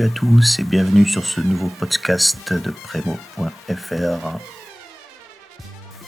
Salut à tous et bienvenue sur ce nouveau podcast de Premo.fr.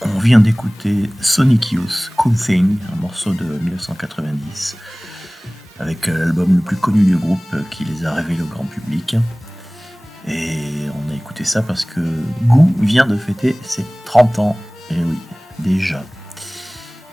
On vient d'écouter Sonic Youth, Cool Thing, un morceau de 1990, avec euh, l'album le plus connu du groupe euh, qui les a révélés au grand public. Et on a écouté ça parce que Goo vient de fêter ses 30 ans. Et oui, déjà.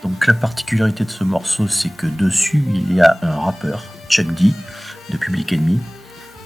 Donc la particularité de ce morceau, c'est que dessus, il y a un rappeur, Chuck D, de Public Enemy,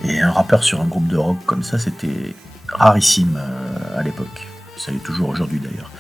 et un rappeur sur un groupe de rock comme ça, c'était rarissime euh, à l'époque. Ça l'est toujours aujourd'hui d'ailleurs.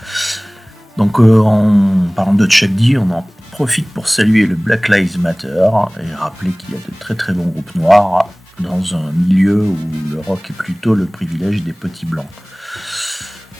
Donc euh, en parlant de Chuck D, on en profite pour saluer le Black Lives Matter et rappeler qu'il y a de très très bons groupes noirs dans un milieu où le rock est plutôt le privilège des petits blancs.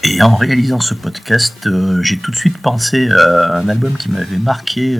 Et en réalisant ce podcast, euh, j'ai tout de suite pensé à un album qui m'avait marqué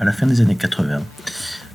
à la fin des années 80,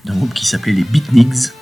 d'un groupe qui s'appelait les Beatniks,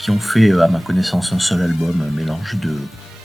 qui ont fait, euh, à ma connaissance, un seul album, un mélange de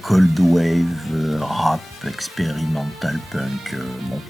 cold wave, euh, rap, expérimental, punk. euh, bon.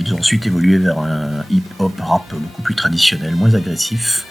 Ils ont ensuite évolué vers un hip-hop rap beaucoup plus traditionnel, moins agressif,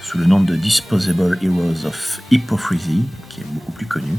sous le nom de Disposable Heroes of Hypocrisy, qui est beaucoup plus connu.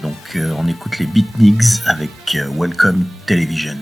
Donc on écoute les Beatniks avec Welcome Television.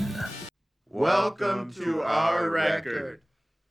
Welcome to our record.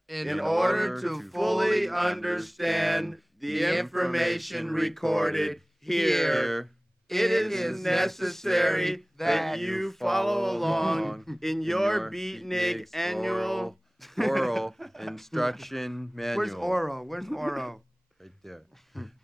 In order to fully understand the information recorded here, it is necessary that you follow along in your beatnik annual. oral instruction manual. Where's Oro? Where's Oro? Right there.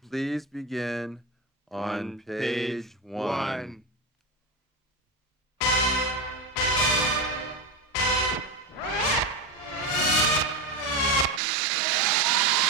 Please begin on page one.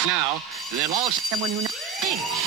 Now, and they'll all someone who knows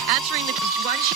answering the why does she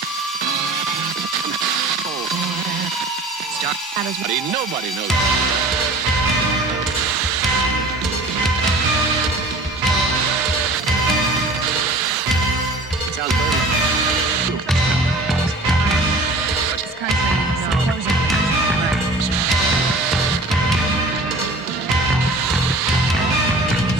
oh. is nobody, nobody knows.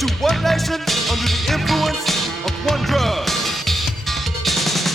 Into one nation under the influence of one drug.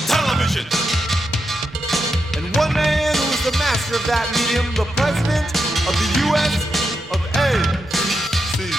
Television. And one man who is the master of that medium, the president of the U.S. of A. C.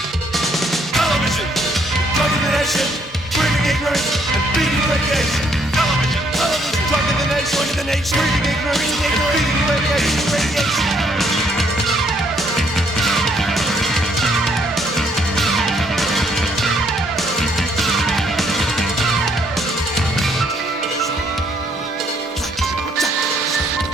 nation, breeding ignorance and feeding radiation. Television, television, drugging the nation, drugging the nation, breeding ignorance and feeding radiation, radiation.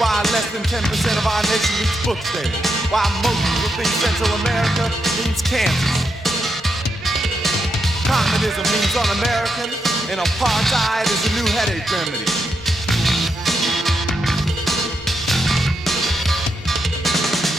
Why less than 10% of our nation reads books daily. Why most people think Central America means Kansas. Communism means un-American, and apartheid is a new headache remedy.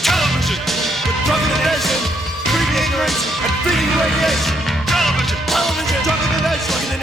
Television, the drug nation, breeding ignorance and feeding radiation. Television, television, drug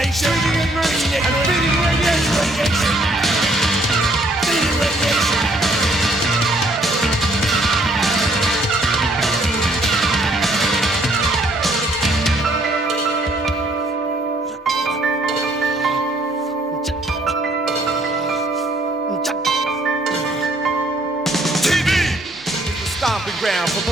nation, breeding ignorance and feeding radiation. radiation.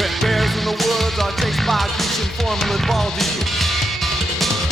Where bears in the woods are chased by Grecian formula bald eagles.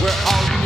Where all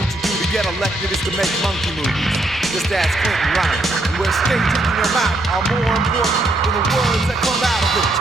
get elected is to make monkey movies. Just ask Clinton Ryan. And where states in your mouth are more important than the words that come out of it.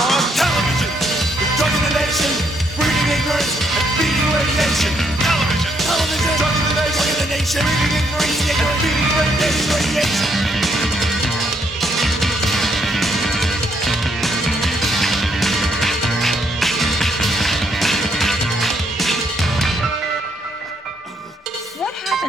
On television, the drug of the nation, breeding ignorance and feeding radiation. Television, television, drug of the nation, breeding ignorance and feeding radiation,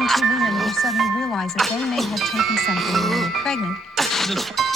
radiation. What to women who suddenly realized that they may have taken something when they were pregnant?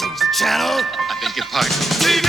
Change the channel. I beg your pardon. TV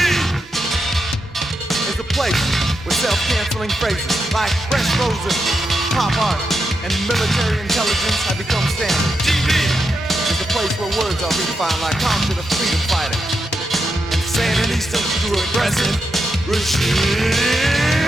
is a place where self-canceling phrases like fresh frozen, pop art, and military intelligence have become standard. TV is a place where words are redefined like concept of freedom fighter and Sandinista to a present regime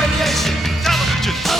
radiation. Television,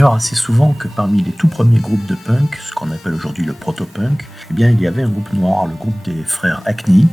ignore assez souvent que parmi les tout premiers groupes de punk, ce qu'on appelle aujourd'hui le proto-punk, eh bien, il y avait un groupe noir, le groupe des frères Hackney,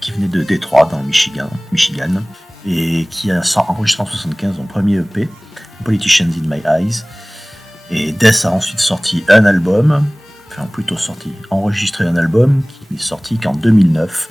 qui venait de Détroit, dans le Michigan, Michigan et qui a enregistré en 75 son premier EP, Politicians in My Eyes. Et Death a ensuite sorti un album, enfin plutôt sorti, enregistré un album qui n'est sorti qu'en 2009,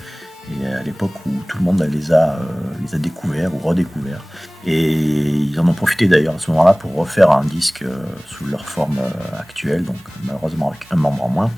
et à l'époque où tout le monde les a, euh, les a découverts ou redécouverts. Et ils en ont profité d'ailleurs à ce moment-là pour refaire un disque euh, sous leur forme euh, actuelle, donc malheureusement avec un membre en moins,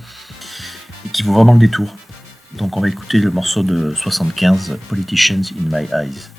et qui vaut vraiment le détour. Donc on va écouter le morceau de 75, Politicians in My Eyes.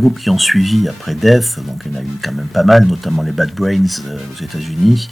Groupes qui ont suivi après Death, donc il y en a eu quand même pas mal, notamment les Bad Brains euh, aux États-Unis.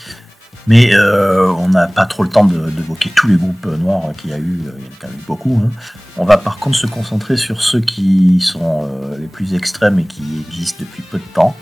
Mais euh, on n'a pas trop le temps d'évoquer tous les groupes euh, noirs qu'il y a eu, il y en a quand même beaucoup. hein. On va par contre se concentrer sur ceux qui sont les plus extrêmes et qui existent depuis peu de temps.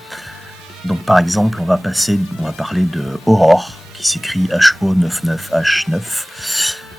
Donc par exemple, on va passer, on va parler de Aurore, qui s'écrit HO99H9,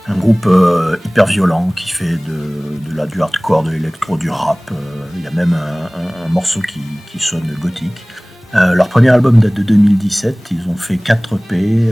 un groupe euh, hyper violent qui fait de, la, du hardcore, de l'électro, du rap. euh, Il y a même un, morceau qui, sonne gothique. Euh, leur premier album date de 2017. Ils ont fait 4 EP,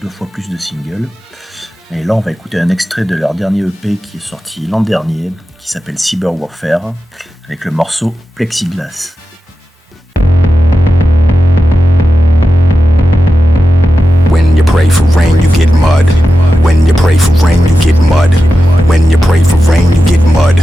deux fois plus de singles. Et là, on va écouter un extrait de leur dernier EP qui est sorti l'an dernier, qui s'appelle Cyber Warfare, avec le morceau Plexiglas. Pray for rain, you get mud. When you pray for rain, you get mud. When you pray for rain, you get mud.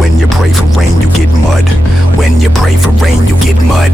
When you pray for rain, you get mud. When you pray for rain, you get mud.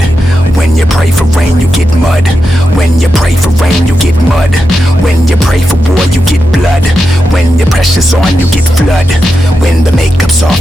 When you pray for rain, you get mud. When you pray for rain, you get mud. When you pray for war, you get blood. When your pressure's on, you get flood. When the makeup's off,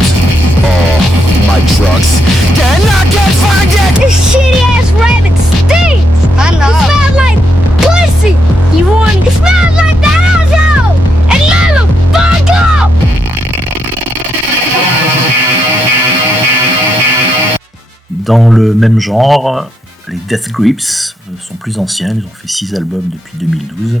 Dans le même genre, les Death Grips euh, sont plus anciens, ils ont fait 6 albums depuis 2012.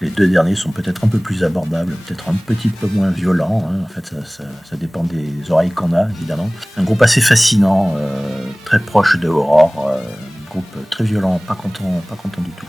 Les deux derniers sont peut-être un peu plus abordables, peut-être un petit peu moins violents. hein. En fait, ça, dépend des oreilles qu'on a, évidemment. Un groupe assez fascinant, euh, très proche de Aurore. euh, un groupe très violent, pas content, pas content du tout.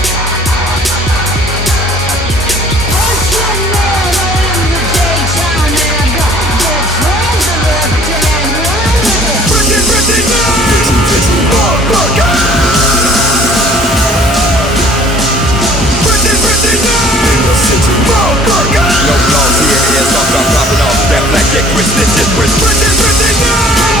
Here is off the problem of reflected Christmas is Christmas Christmas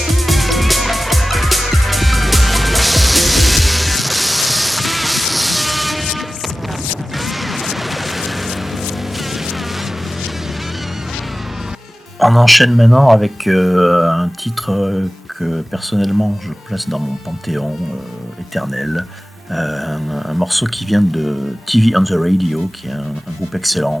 On enchaîne maintenant avec euh, un titre euh, que personnellement je place dans mon panthéon euh, éternel. Un, morceau qui vient de TV on the Radio, qui est un, un groupe excellent,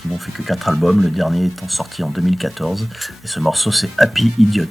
qui n'ont fait que 4 albums, le dernier étant sorti en 2014. Et ce morceau c'est Happy Idiot.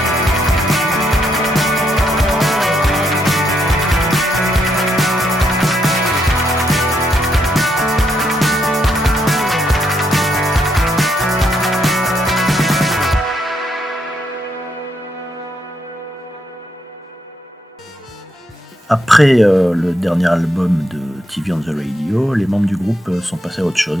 Après euh, le dernier album de TV on the Radio, les membres du groupe euh, sont passés à autre chose.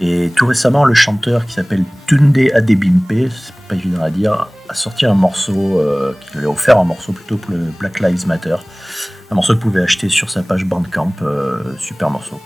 Et tout récemment, le chanteur qui s'appelle Tunde Adebimpe, c'est pas évident à dire, a sorti un morceau, euh, qui lui a offert un morceau plutôt pour le Black Lives Matter. Un morceau que vous pouvez acheter sur sa page Bandcamp, euh, super morceau.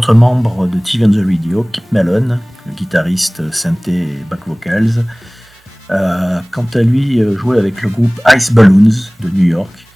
Un autre membre de TV on the Radio, Kip Malone, le guitariste synthé et back vocals, euh, quant à lui, euh, jouait avec le groupe Ice Balloons de New York.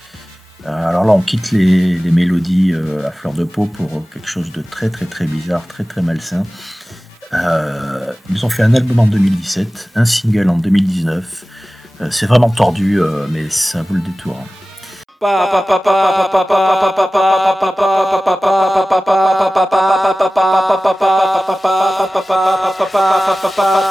Euh, alors là, on quitte les, les mélodies à fleur de peau pour quelque chose de très très très bizarre, très très malsain. Ils ont fait un album en 2017, un single en 2019. Euh, C'est vraiment tordu, mais ça vaut le détour. pa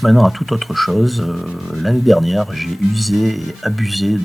maintenant à toute autre chose. Euh, L'année dernière, j'ai usé et abusé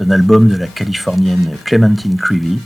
d'un album de la californienne Clementine Creevy,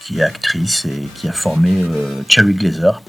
qui est actrice et qui a formé euh, Cherry Glazer.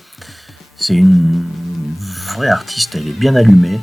C'est une vraie artiste, elle est bien allumée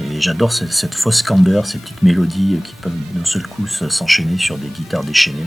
et j'adore cette, cette fausse candeur, ces petites mélodies qui peuvent d'un seul coup se- s'enchaîner sur des guitares déchaînées.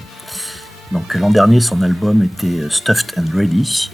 Donc l'an dernier, son album était euh, Stuffed and Ready.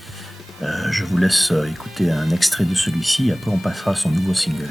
Je vous laisse euh, écouter un extrait de celui-ci, après on passera à son nouveau single.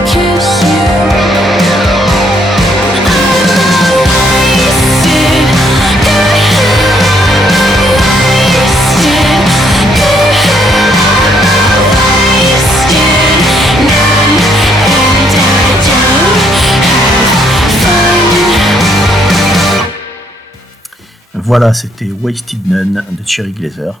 Voilà, c'était Wasted None de Cherry Glazer.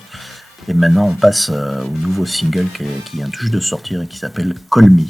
Et maintenant, on passe euh, au nouveau single qui, qui vient tout juste de sortir et qui s'appelle Call Me.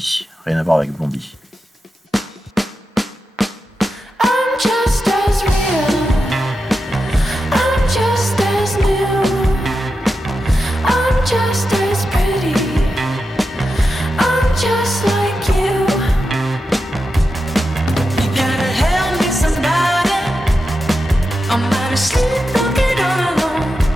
Rien à voir avec Blondie.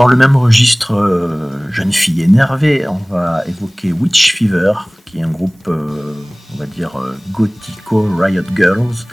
Dans le même registre, euh, jeune fille énervée, on va évoquer Witch Fever, qui est un groupe, euh, on va dire, euh, gothico Riot Girls.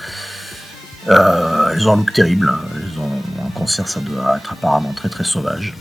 Elles ont un look terrible, hein. elles ont un concert, ça doit être apparemment très très sauvage.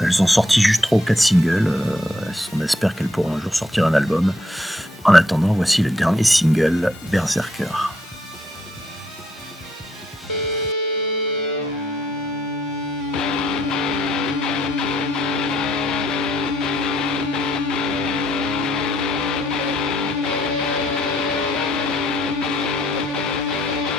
Elles ont sorti juste 3 ou 4 singles, on espère qu'elles pourront un jour sortir un album. En attendant, voici le dernier single, Berserker.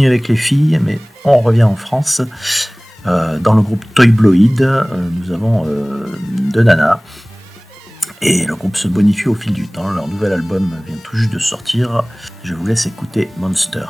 avec les filles, mais on revient en France. Euh, dans le groupe Toybloid, euh, nous avons euh, deux nanas. Et le groupe se bonifie au fil du temps. Leur nouvel album vient tout juste de sortir. Je vous laisse écouter Monster.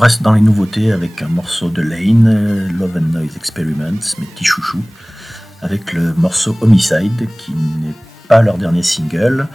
Reste dans les nouveautés avec un morceau de Lane, euh, Love and Noise Experiments, mes petits chouchous, avec le morceau Homicide, qui n'est pas leur dernier single,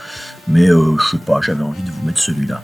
mais euh, je sais pas, j'avais envie de vous mettre celui-là.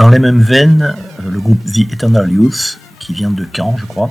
Dans les mêmes veines, euh, le groupe The Eternal Youth, qui vient de Caen, je crois,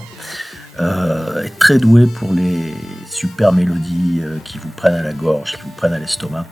euh, est très doué pour les super mélodies euh, qui vous prennent à la gorge, qui vous prennent à l'estomac.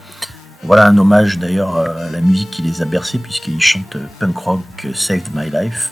Voilà un hommage d'ailleurs à la musique qui les a bercés, puisqu'ils chantent punk rock Saved My Life.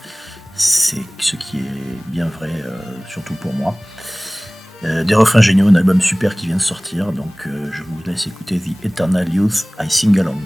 C'est ce qui est bien vrai, surtout pour moi. Des refrains géniaux, un album super qui vient de sortir, donc je vous laisse écouter The Eternal Youth, I Sing Along.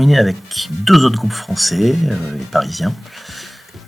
Avec deux autres groupes français euh, et parisiens.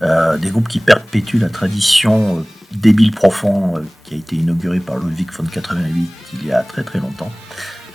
Euh, des groupes qui perpétuent la tradition euh, débile profond qui a été inaugurée par Ludwig von 88 il y a très très longtemps.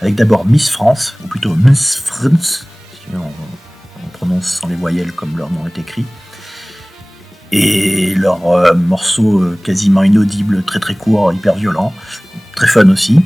Avec d'abord Miss France, ou plutôt Miss France, si on, on prononce sans les voyelles comme leur nom est écrit. Et leur euh, morceau quasiment inaudible, très très court, hyper violent, très fun aussi.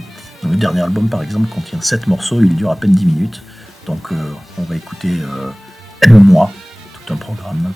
Le dernier album par exemple contient 7 morceaux, il dure à peine 10 minutes. Donc euh, on va écouter euh, Aime-moi, tout un programme.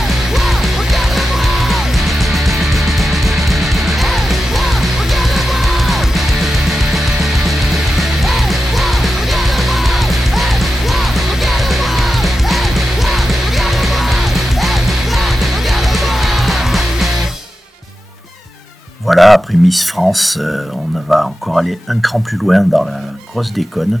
Euh, on va encore aller un cran plus loin dans la grosse déconne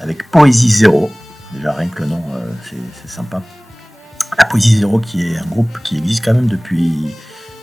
avec Poésie Zéro. Déjà rien que le nom, euh, c'est sympa. La Poésie Zéro qui est un groupe qui existe quand même depuis,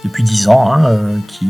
depuis 10 ans, hein, euh, qui,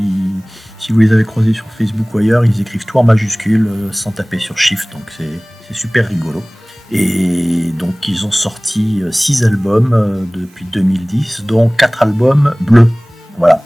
si vous les avez croisés sur Facebook ou ailleurs, ils écrivent tout en majuscule sans taper sur Shift, donc c'est super rigolo. Et donc ils ont sorti 6 albums depuis 2010, dont 4 albums bleus. Voilà.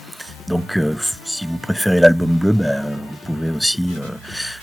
Donc euh, si vous préférez l'album bleu, ben, vous pouvez aussi euh,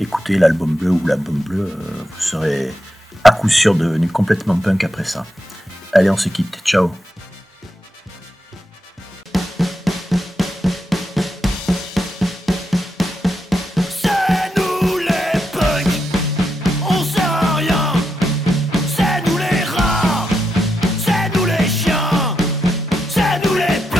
écouter l'album bleu ou l'album bleu. euh, vous serez à coup sûr devenu complètement punk après ça. Allez, on se quitte. Ciao.